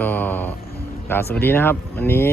ก็กราบสวัสดีนะครับ วันนี้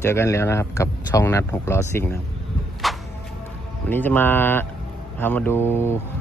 เจอกันแล้วนะครับ กับช่องนัดหกล้อซิ่งนะครับ วันนี้จะมาพามาดู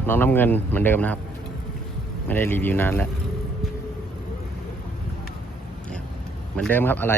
น้องน้ำเงินเหมือนเดิมนะครับ ไม่ได้รีวิวนานแล้วเหมือนเดิมครับอะไร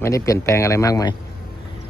ไม่ได้เปลี่ยนแปลงอะไรมากมาย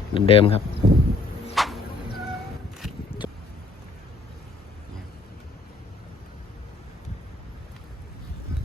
เหมือนเดิมครับ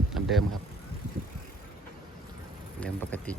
เหมือนเดิมครับ เดิมปกติ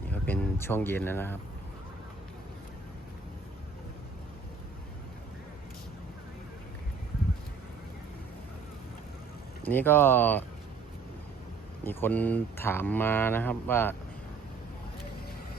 นี่ก็เป็น ช่วงเย็นแล้วนะครับ นี่ก็ มีคนถามมานะครับว่า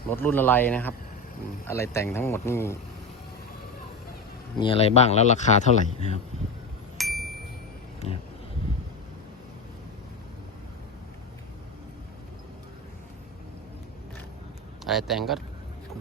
รถรุ่นอะไรนะครับ อะไรแต่งทั้งหมดนี่ มีอะไรบ้างแล้วราคาเท่าไหร่นะครับ อะไรแต่งก็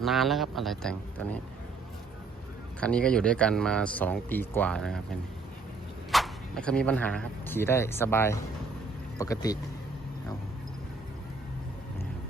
นานแล้วครับอะไรแต่งตัวนี้ คันนี้ก็อยู่ด้วยกันมาสองปีกว่านะครับคันนี้ไม่เคยมีปัญหาครับ ขี่ได้สบายปกติครับผมนี่ครับ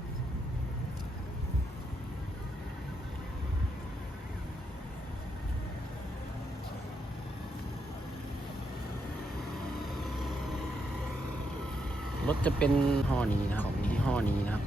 รถจะเป็นห่อนี้นะครับของนี้ห่อนี้นะครับ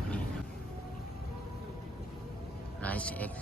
Price X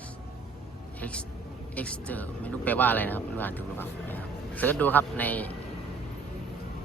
X Xter ไม่รู้แปลว่าอะไรนะครับไม่รู้อ่านถูกหรือเปล่านะครับเสิร์ชดูครับใน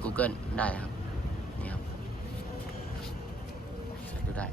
Google ได้ครับนี่ครับดูได้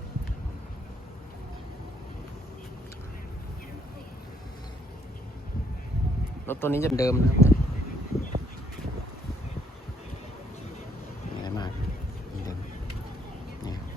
รถตัวนี้จะเดิมนะครับไม่อะไรมากนี่เดิมนี่ครับ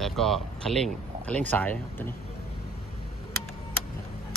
แล้วก็ คันเร่งคันเร่งสายครับตัวนี้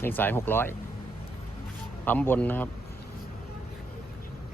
เร่งสายหกร้อยปั๊มบนนะครับ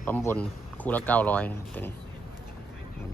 ปั๊มบนคู่ละเก้าร้อยตัวนี้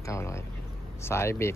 เก้าร้อยสายเบรก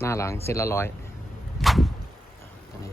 หน้าหลังเส้นละร้อยตัวนี้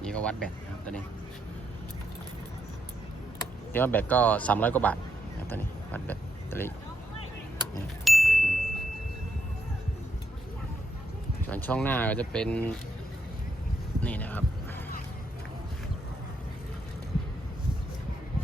เนี่ก็วัดแบตนะครับตัวนี้เที่วัดแบตก็สามร้อยกว่าบาทนะครับตัวนี้วัดแบตตัวนี้ ส่วน ช่องหน้าก็จะเป็นนี่นะครับ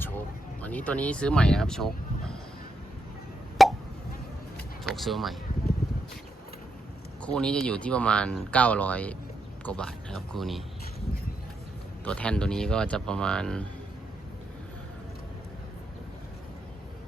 โชควันนี้ตัวนี้ซื้อใหม่นะครับโชคโชคซื้อใหม่ คู่นี้จะอยู่ที่ประมาณ 900กว่าบาทนะครับคู่นี้ ตัวแท่นตัวนี้ก็จะประมาณ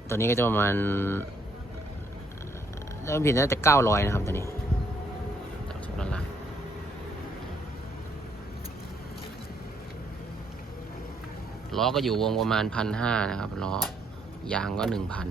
ตัวนี้ก็จะประมาณถ้าผิดน่าจะเก้าร้อยนะครับตัวนี้ตามชุดด้านล่าง ล้อก็อยู่วงประมาณพันห้านะครับล้อยางก็หนึ่งพัน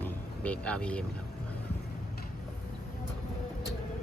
นี่เบรก RPM ครับ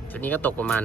ชุดนี้ก็ตกประมาณ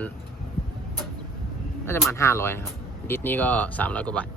น่าจะประมาณห้าร้อยครับ ดิสนี้ก็สามร้อยกว่าบาท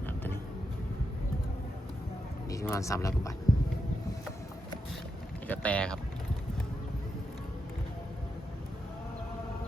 นะครับตัวนี้ดิสประมาณสามร้อยกว่าบาทนี่ก็แต่ครับ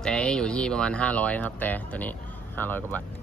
แต่อยู่ที่ประมาณห้าร้อยนะครับ แต่ตัวนี้ห้าร้อยกว่าบาทนี่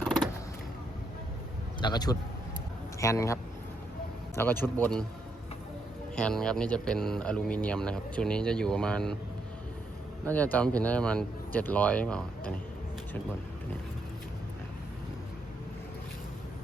ครับ แล้วก็ชุดแฮนด์ครับ แล้วก็ชุดบนแฮนด์ครับนี่จะเป็นอลูมิเนียมนะครับ ชุดนี้จะอยู่ประมาณ น่าจะจำผิดน่าจะประมาณเจ็ดร้อยเปล่าตัวนี้ชุดบนตัวนี้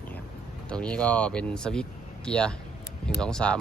นี่ครับตรงนี้ก็เป็นสวิตช์เกียร์หนึ่งสองสาม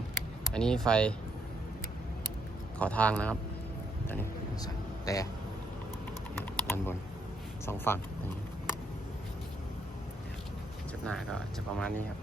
อันนี้ไฟขอทางนะครับตัวนี้แต่ด้านบนสองฝั่งอันนี้ หน้าก็จะประมาณนี้ครับ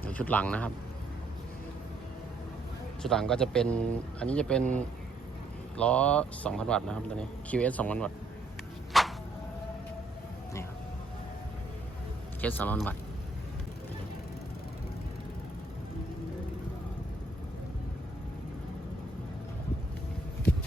เดี๋ยวชุดหลังนะครับ ชุดหลังก็จะเป็น อันนี้จะเป็นล้อ 2,000 วัตต์นะครับตัวนี้ QS 2,000 วัตต์นี่ครับ QS 2,000 วัตต์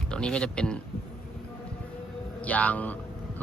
ตรงนี้ก็จะเป็นยาง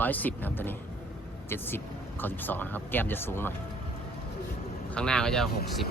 ร้อยสิบนะครับตัวนี้เจ็ดสิบขอสิบสองนะครับ แก้มจะสูงหน่อย ข้างหน้าก็จะหกสิบ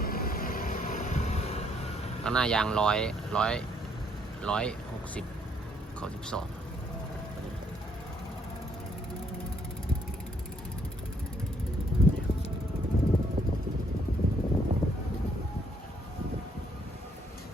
ข้างหน้ายางร้อยร้อยร้อยหกสิบเขาสิบสอง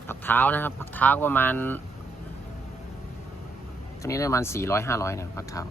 ผักเท้านะครับผักเท้าประมาณตัวนี้ประมาณสี่ร้อยห้าร้อยนะผักเท้า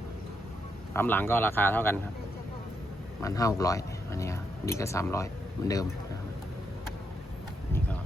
ปั๊มหลังก็ราคาเท่ากันครับ มันห้าหกร้อยอันนี้ครับนี่ก็สามร้อยเหมือนเดิมนะครับนี่ก็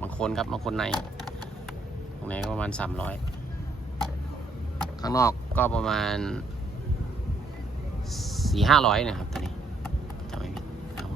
บางคนครับบางคนในตรงไหนก็ประมาณสามร้อยข้างนอกก็ประมาณสี่ห้าร้อยนะครับตัวนี้จำไม่ผิดครับ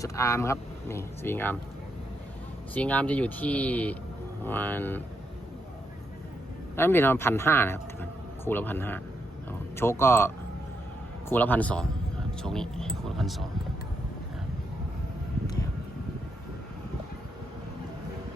จุดอาร์มครับนี่สวิงอาร์มสวิงอาร์มจะอยู่ที่ประมาณนั่นเป็นประมาณพันห้านะครับ คู่ละพันห้าโชคก็ คู่ละพันสองโชคนี้คู่ละพันสอง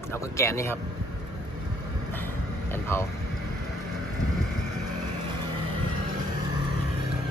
แล้วก็แกนนี่ครับแกนเผา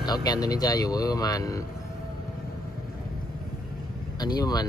แล้วแกนตัวนี้จะอยู่ไว้ประมาณ อันนี้ประมาณ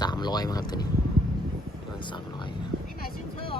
สามร้อยมั้งครับตัวนี้ประมาณสามร้อย 你买新车哦，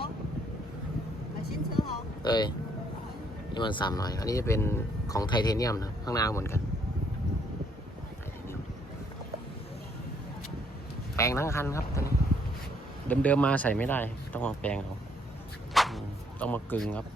买新车哦。 เอ้ย นี่มันสามร้อยอันนี้จะเป็นของไทเทเนียมนะข้างหน้าเหมือนกัน แปลงทั้งคันครับตอนนี้เดิมๆมาใส่ไม่ได้ ต้องมาแปลงเอาต้องมากึงครับ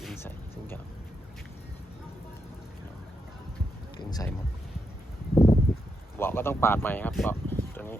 กึงใส่ซึ่งจะกึงใส่หมดเบาะก็ต้องปาดใหม่ครับเบาะตัวนี้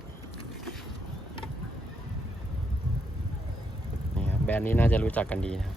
นี่ครับแบรนด์นี้น่าจะรู้จักกันดีนะครับ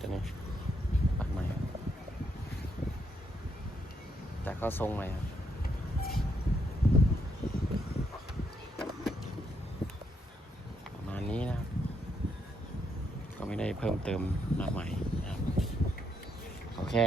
ตัวนี้ปาดใหม่ครับ แต่ก็ทรงใหม่ครับประมาณนี้นะครับ ก็ไม่ได้เพิ่มเติมมากมายนะครับเขอแค่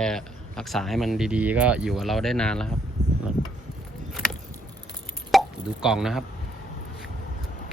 รักษาให้มันดีๆ ก็อยู่กับเราได้นานแล้วครับ ดูกล่องนะครับ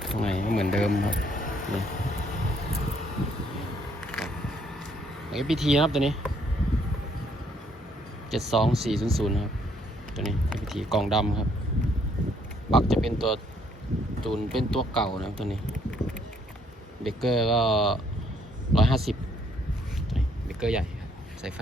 ข้างในก็เหมือนเดิมครับนี่เอพีทีนะครับตัวนี้เจ็ดสองสี่ศูนย์ศูนย์นะครับ ตัวนี้เอพีทีกล่องดำครับปลักจะเป็นตัวตูนเป็นตัวเก่านะครับตัวนี้เบเกอร์ก็ร้อยห้าสิบเบเกอร์ใหญ่ครับสายไฟ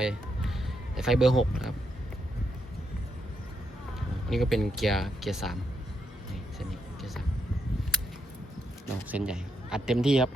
สายไฟเบอร์หกนะครับอันนี้ก็เป็นเกียร์เกียร์สามเส้นนี้เกียร์สามดอกเส้นใหญ่อัดเต็มที่ครับ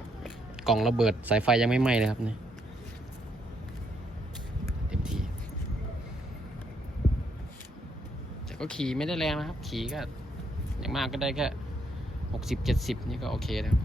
กล่องระเบิดสายไฟยังไม่ไหม้เลยครับเนี่เต็มที่แต่ ก็ขี่ไม่ได้แรงนะครับ ขี่ก็อย่างมากก็ได้แค่หกสิบเจ็ดสิบนี่ก็โอเคแล้ว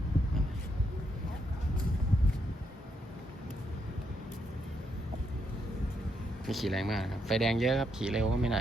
ไม่ขี่แรงมากครับ ไฟแดงเยอะครับ ขี่เร็วก็ไม่ได้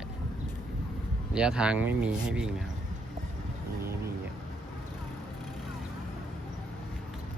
ระยะทางไม่มีให้วิ่งนะครับไม่มีให้วิ่ง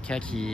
แค่ขี่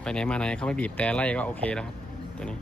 ไปไหนมาไหนเขาไม่บีบแต่ไล่ก็โอเคแล้วครับ ตัวนี้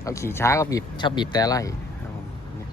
เขาขี่ช้าก็บีบชอบบีบแต่ไล่ครับผมเนี่ย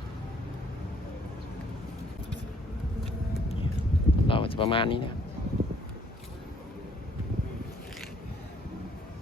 เราจะ ประมาณนี้นะ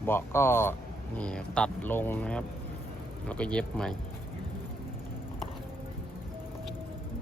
เบาะก็นี่ตัดลงนะครับ แล้วก็เย็บใหม่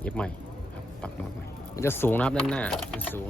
เย็บใหม่ครับปักมาใหม่ มันจะสูงนะครับด้านหน้ามันสูง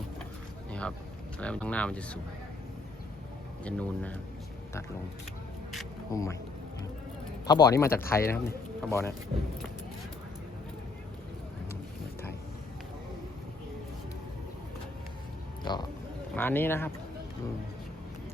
นี่ครับแล้วข้างหน้ามันจะสูงจะนูนนะครับตัดลงหุ้มใหม่ผ้าบ่อนี่มาจากไทยนะครับนี่ผ้าบ่อเนี่ยมาจากไทย ก็มานี้นะครับ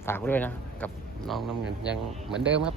ฝากด้วยนะ กับน้องน้ำเงินยังเหมือนเดิมครับ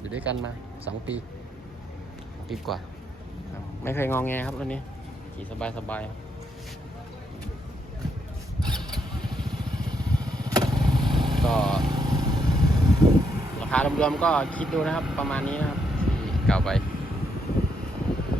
อยู่ด้วยกันมาสองปีปีกว่า ไม่เคยงองแงครับรถนี้ขี่สบายสบายครับก็ราคารวมๆก็คิดดูนะครับ ประมาณนี้นะครับที่เก่าไป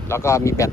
แล้วก็มีแบต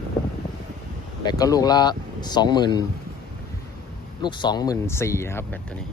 แบตก็ลูกละสองหมื่น ลูกสองหมื่นสี่นะครับ แบตตัวนี้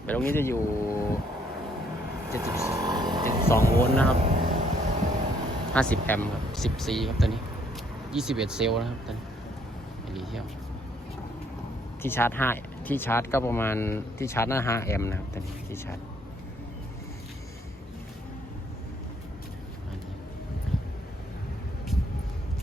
แบตตรงนี้จะอยู่เจ็ดสิบเจ็ดสองโวลต์นะครับห้าสิบแอมป์ครับสิบซีครับตัวนี้ยี่สิบเอ็ดเซลล์นะครับตัวนี้ลิเที่ยมที่ชาร์จห้าที่ชาร์จก็ประมาณที่ชาร์จน้าห้าแอมป์นะครับตัวนี้ที่ชาร์จ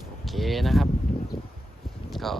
โอเคนะครับ ก็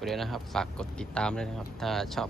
ไปด้วยนะครับ ฝากกดติดตามด้วยนะครับ ถ้าชอบ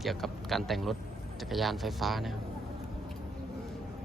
เกี่ยวกับการแต่งรถจักรยานไฟฟ้านะครับ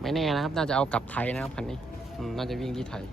ไม่แน่นะครับ น่าจะเอากลับไทยนะครับคันนี้น่าจะวิ่งที่ไทย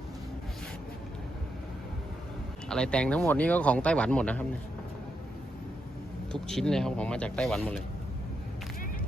อะไรแต่งทั้งหมดนี่ก็ของไต้หวันหมดนะครับเนี่ยทุกชิ้นเลยครับของมาจากไต้หวันหมดเลย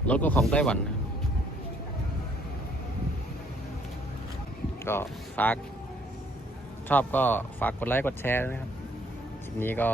รถก็ของไต้หวันนะก็ฝากชอบก็ฝากกดไลค์กดแชร์ด้วยนะครับ ลิปนี้ก็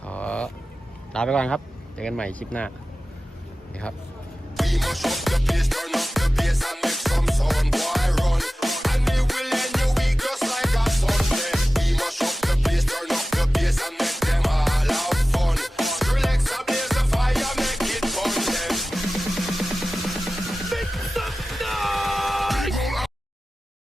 ขอลาไปก่อนครับเจอกันใหม่คลิปหน้านะครับ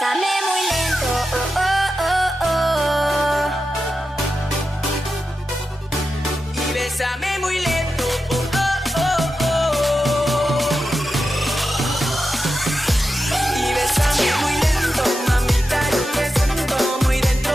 Bésame muy lento, oh, oh, oh, oh. Y bésame.